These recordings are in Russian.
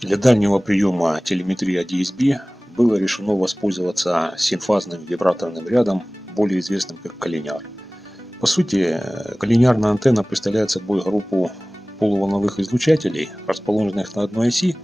Для дальнего приема телеметрии DSB было решено воспользоваться синфазным вибраторным рядом, более известным как коллиняр. По сути, коллинярная антенна представляет собой группу полуволновых излучателей, расположенных на одной оси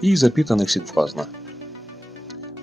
и запитанных синфазно.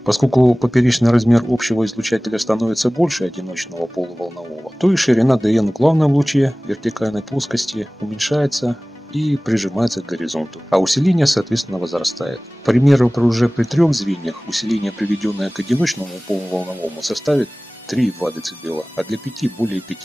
Поскольку поперечный размер общего излучателя становится больше одиночного полуволнового, то и ширина dn в главном луче вертикальной плоскости уменьшается и прижимается к горизонту, а усиление соответственно возрастает. К примеру, уже при трех звеньях усиление, приведенное к одиночному полуволновому, составит 3,2 дБ, а для 5 более 5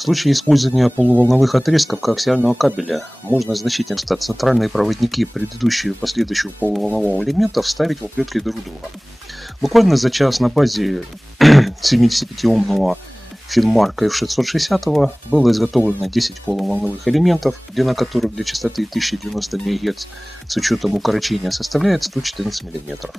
В случае использования полуволновых отрезков коаксиального кабеля можно значительно стать центральные проводники предыдущего и последующего полуволнового элемента вставить в оплетки друг друга. Буквально за час на базе 75-омного Финмарка F660 было изготовлено 10 полуволновых элементов, длина которых для частоты 1090 МГц с учетом укорочения составляет 114 мм.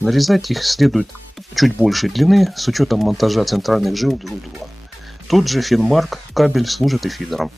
Нарезать их следует чуть больше длины с учетом монтажа центральных жил друг друга. Тот же Финмарк кабель служит и фидером.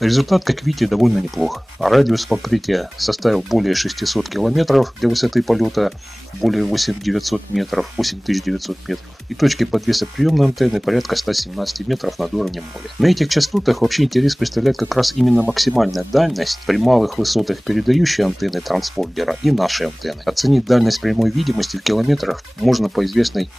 Результат, как видите, довольно неплох. Радиус покрытия составил более 600 км для высоты полета, более 8900 метров, 8900 метров. И точки подвеса приемной антенны порядка 117 метров над уровнем моря. На этих частотах вообще интерес представляет как раз именно максимальная дальность при малых высотах передающей антенны транспордера и нашей антенны. Оценить дальность прямой видимости в километрах можно по известной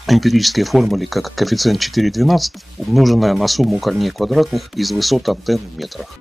эмпирической формуле как коэффициент 4,12 умноженная на сумму корней квадратных из высот антенн в метрах.